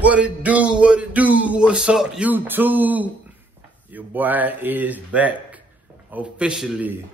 What it do, what it do, what's up YouTube? Your boy is back officially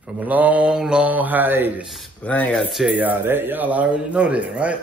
from a long, long hiatus. But I ain't gotta tell y'all that. Y'all already know that, right?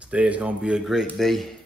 Today is gonna be a great day.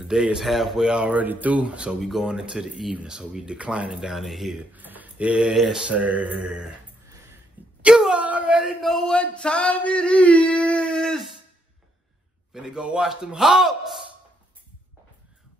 The day is halfway already through, so we going into the evening. So we declining down in here. Yes, sir. You already know what time it is. Finna go watch them Hawks.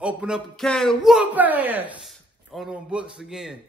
Open up a can of whoop ass on them Bucks again.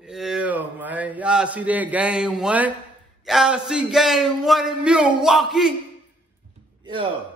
Yeah, man. Y'all see that game one? Y'all see game one in Milwaukee? Yeah.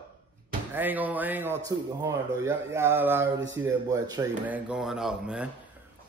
I ain't gonna, I ain't gonna toot the horn though. Y'all, y'all already see that boy Trae, man, going off, man.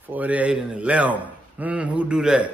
48 and 11. Hmm, who do that?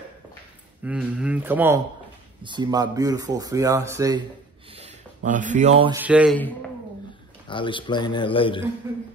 Mm-hmm, come on. You see my beautiful fiance, my fiance. I'll explain that later.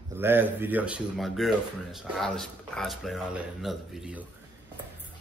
The last video, she was my girlfriend, so I'll, I'll explain all that in another video.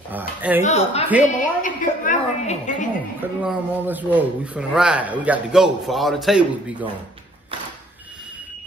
All right, and you Oh, kill my. Cut the alarm on. Come on, cut the alarm on. Let's roll. We finna ride. We got to go for all the tables be gone.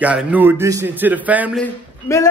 Got a new addition to the family. Millie!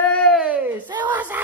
Say what's up,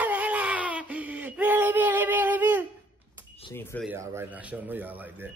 Millie? Billy, Billy, Billy, Billy. She ain't feeling y'all right now. She don't know y'all like that.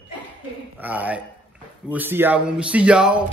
All right. We'll see y'all when we see y'all.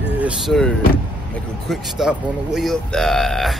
Yes, sir. Make a quick stop on the way up there.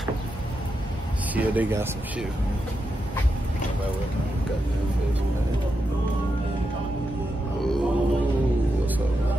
Yeah, they got some shit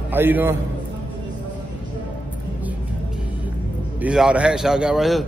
How you Nobody These are all the hats y'all got right here?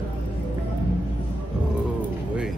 Oh, wait.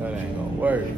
That ain't gonna work.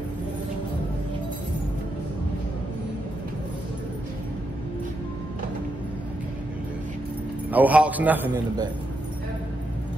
No Hawks, nothing in the back.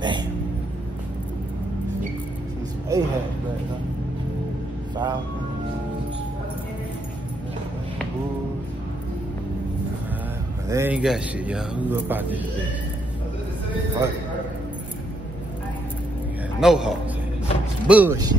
Damn. Some A hats back, huh? Bulls. They ain't got shit, y'all. Who up out this bitch? What? Yeah, no Hawks. Some bullshit.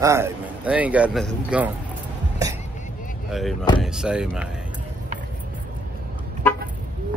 Alright, man. They ain't got nothing. We gone. Hey, man. Say, man.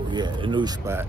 We at the new spot.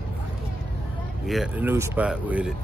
We at the new spot with it.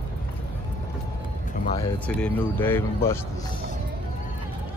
Come out here to the new Dave and Buster's.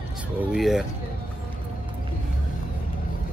That's where we at.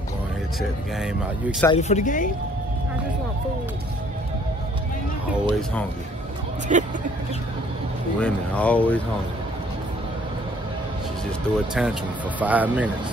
Going here to check the game out. You excited for the game? I just want food. Always hungry. Women always hungry. She just threw a tantrum for five minutes.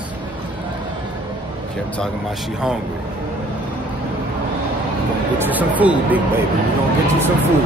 Kept talking about she hungry. We gonna get you some food, big baby. We're gonna get you some food.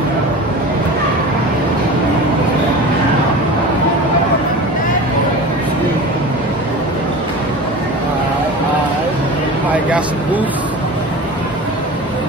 Alright. Got some boots.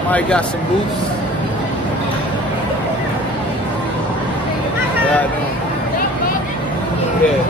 Might got some boots. I know. Yeah.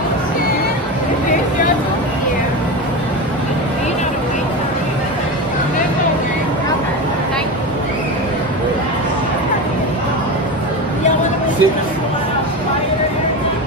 Sit.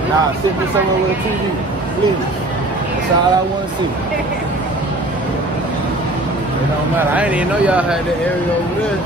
Nah, sit me somewhere with a TV, please. That's all I want to see. It don't matter. I didn't even know y'all had that area over there.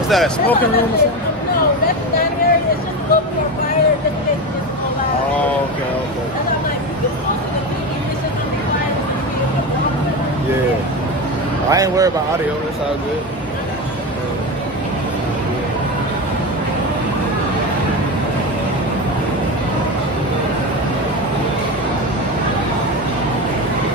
Is that a smoking room or something? No, that's that area. It's just a little more fire. Just they just go loud. Oh, okay, okay. That's why I'm like, it's supposed to be. It's just gonna be quiet. It's gonna be little Yeah. I ain't worried about audio. That's all good.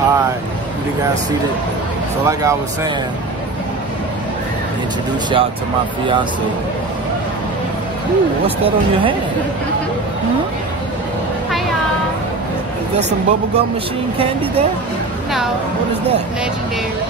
Alright, you guys see that? So like I was saying, introduce y'all to my fiance. Ooh, what's that on your hand? Hi y'all. Is there some bubblegum machine candy there? No, What is that? legendary.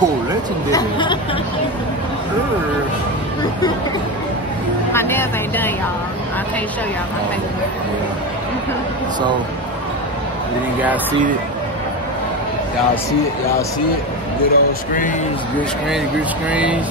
Oh, legendary. My nails ain't done, y'all. I can't show y'all my face. Yeah. So, you got seated. Y'all Y'all see it, y'all see it. Good old screens, good screens, good screens.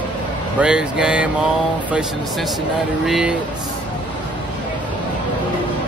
Braves game on, facing the Cincinnati Reds.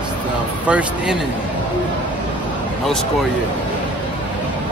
It's the first inning. No score yet.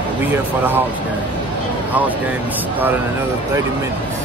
But we here for the Hawks game. Hawks game is starting in another 30 minutes.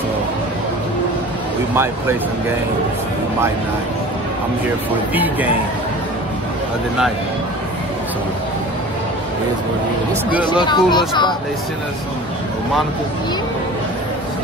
So we might play some games, we might not. I'm here for the game of the night. So it is what it is. It's a good little cool little spot. They sent us some oh, Monica.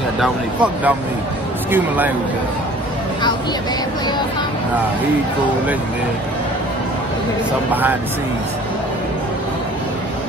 Yeah, Dominique. Fuck Dominique. Excuse my language. Oh, he a bad player or something? Nah, he cool legendary. Something behind the scenes.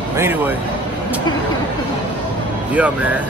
But anyway. yeah, man.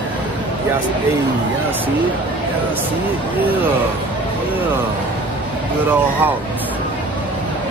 Y'all see, hey, y'all see it? Y'all see it? Yeah. Yeah. Good old Hawks.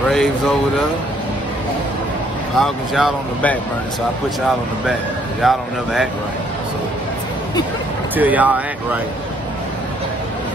Braves over there. Falcons, y'all on the back burner, so I put y'all on the back. Y'all don't never act right. So until y'all act right,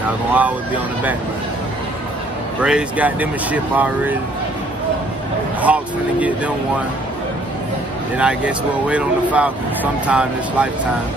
y'all gonna always be on the back burner. Braves got them a ship already. Hawks gonna get them one. Then I guess we'll wait on the Falcons sometime this lifetime.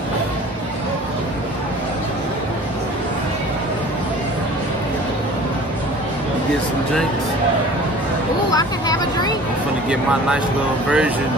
Get some drinks. Ooh, I can have a drink. I'm gonna get my nice little version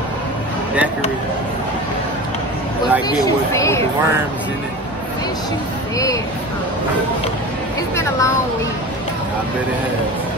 daiquiri that Well, I get with, with the worms in it. Since you said something. It's been a long week. I bet it has.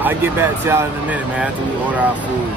I'll get back to y'all in a minute, man, after we order our food.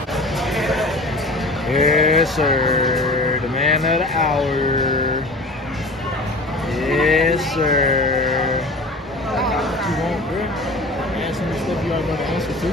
Yes, sir. The man of the hour. Yes, sir. What you want, bro? Answering the stuff you already going to answer to.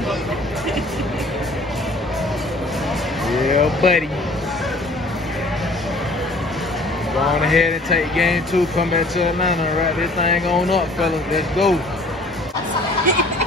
yeah, buddy. Go on ahead and take game two. Come back to Atlanta. Wrap this thing on up, fellas. Let's go.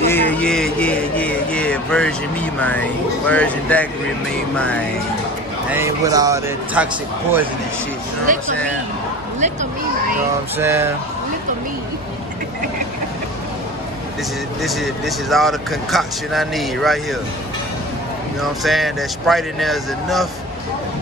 Yeah, yeah, yeah, yeah, yeah. Virgin me, man. Virgin daiquiri me, man. I ain't with all that toxic poison and shit. You know what I'm saying? of me. Lick of me, You know what I'm saying? Lick of me. This is this is this is all the concoction I need right here. You know what I'm saying? That Sprite in there is enough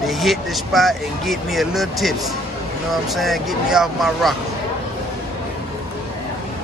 to hit the spot and get me a little tipsy. You know what I'm saying? Get me off my rocker.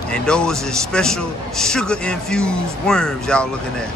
And those is special sugar infused worms y'all looking at.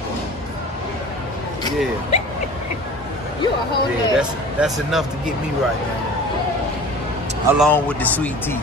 Yeah, You a whole yeah, yeah, that's that's enough to get me right now. Along with the sweet tea.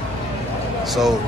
So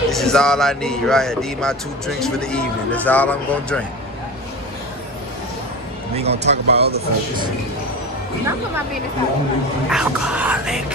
this is all I need right here. These my two drinks for the evening. That's all I'm gonna drink. We ain't gonna talk about other folks. Don't put my business out. Alcoholic.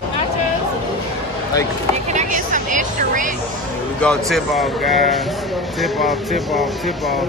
Nachos. Like And can I get some extra rich? here we go, tip off, guys. Tip off, tip off, tip off.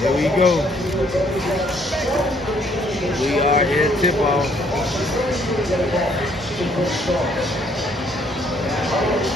Here we go. We are here, tip off.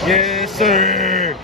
Yes, sir.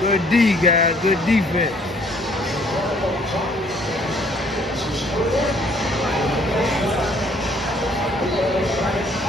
Good D, guys. Good defense.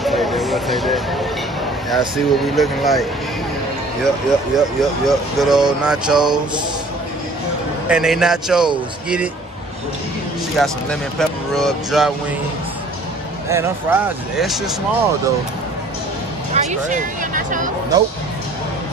Take that, we'll take that. Y'all see what we looking like. Yup, yup, yup, yup, yup. Good old nachos. And they nachos. Get it? She got some lemon pepper rub, dry wings. Man, them fries is extra small though. Are you crazy. sharing your nachos? Nope.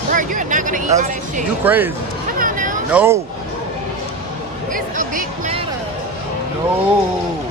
Bro, you're not gonna eat all that shit. you crazy. Come on now. No. It's a big platter. No.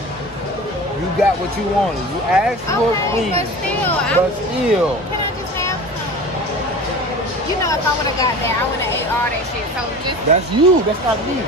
You got what you wanted. You asked for Okay, but still, I'm, But still. If I would have got that, I would have ate all that shit. So just That's you. That's not me.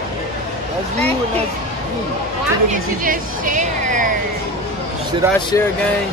That's you and that's me. why can't you just share? Should I share gang?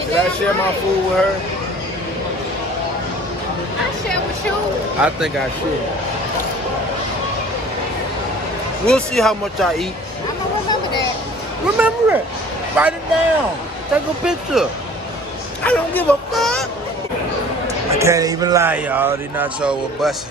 Should I share my food with her? I share with you. I think I should. We'll see how much I eat. I'm gonna remember that. Remember it. Write it down. Take a picture. I don't give a fuck. I can't even lie, y'all. These nachos were busting.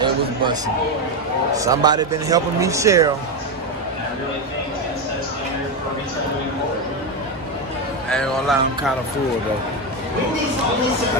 It was busting. Somebody been helping me share 'em. I ain't gonna lie, I'm kind of full though.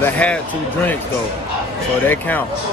I had two drinks though, so that counts. So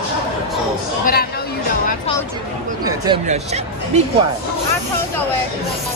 But I know you though. I told you. can't tell me that. Shut. Be quiet. I told your ass you wasn't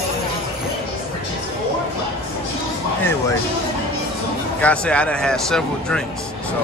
Anyway, like I said, I done had several drinks, so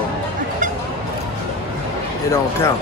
it don't count.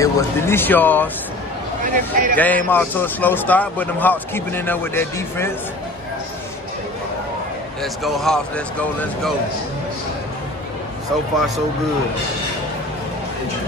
It was delicious. I Game off to a slow start, but them Hawks keeping in there with their defense. Let's go, Hawks. Let's go. Let's go. So far, so good.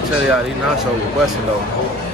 tell y'all, these nachos were busting though.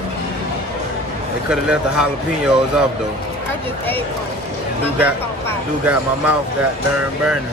They could have left the jalapenos off though. I just ate one. Do My got, mouth on fire. do got my mouth got darn burning.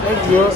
That's good.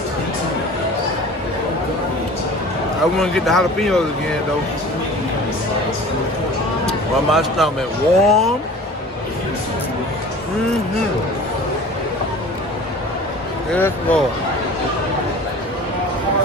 I want to get the jalapenos again though. While my stomach warm. Mm-hmm. Yes, Lord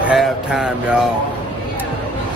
halftime, y'all.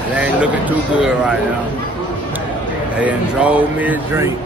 It ain't looking too good right now. They done drove me to drink.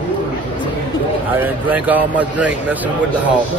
I done drank all my drink messing with the Hawks.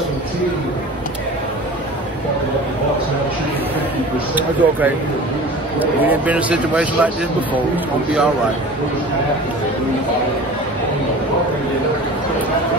That's okay. We didn't been in a situation like this before. It's gonna be alright.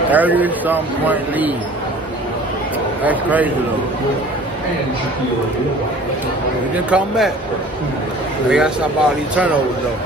30 some point lead. That's crazy though. We didn't come back. They got to stop all these turnovers though.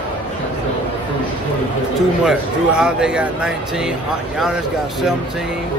Too much. Jrue Holiday got 19. Uh, Giannis got 17.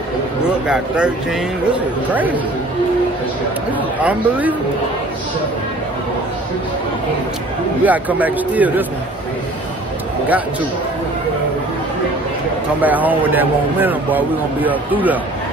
Brook got 13. This is crazy. This is unbelievable. We got to come back and steal this one. Got to. Come back home with that momentum, boy. Going to be up through there.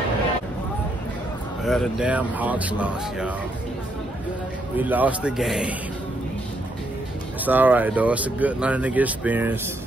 Well, the damn Hawks lost, y'all. We lost the game. It's all right, though. It's a good learning experience.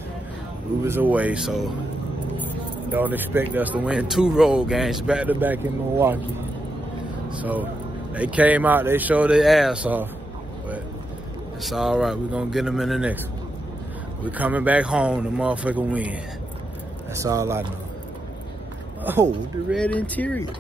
We was away, so don't expect us to win two road games back to back in Milwaukee. So they came out, they showed their ass off, but it's all right. We're gonna get them in the next one. We're coming back home, the motherfucker win. That's all I know. Oh, the red interior.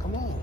Come on.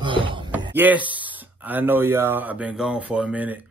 Oh, man. Yes, I know y'all. I've been gone for a minute.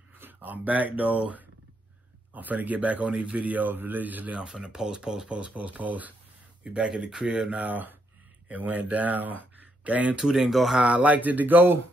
I'm back though. I'm finna get back on these videos religiously. I'm finna post, post, post, post, post. We back at the crib now. It went down. Game two didn't go how I liked it to go,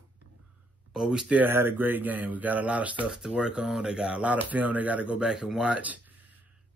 but we still had a great game. We got a lot of stuff to work on. They got a lot of film they got to go back and watch.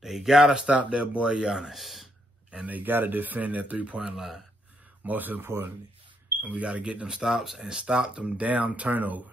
They got to stop that boy Giannis. And they got to defend that three-point line, most importantly. And we got to get them stops and stop them damn turnovers.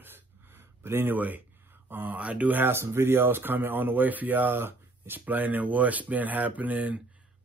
But anyway, uh, I do have some videos coming on the way for y'all explaining what's been happening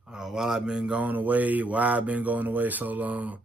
uh, while I've been going away, why I've been going away so long.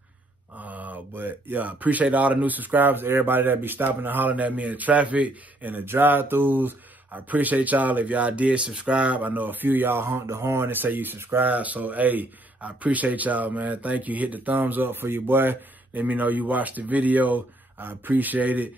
Uh, but yeah, appreciate all the new subscribers, everybody that be stopping and hollering at me in traffic and the drive-throughs. I appreciate y'all if y'all did subscribe. I know a few y'all honk the horn and say you subscribe. So, hey, I appreciate y'all, man. Thank you. Hit the thumbs up for your boy. Let me know you watched the video. I appreciate it.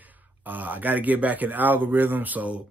Uh, I got to get back in the algorithm, so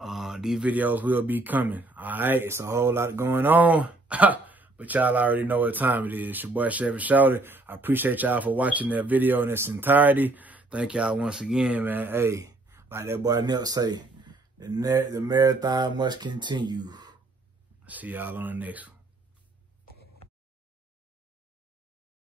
uh, these videos will be coming. All right, it's a whole lot going on, but y'all already know what time it is. Your boy Chevy Shawty. I appreciate y'all for watching that video in its entirety. Thank y'all once again, man. Hey, like that boy Nip say, the, the marathon must continue. See y'all on the next one.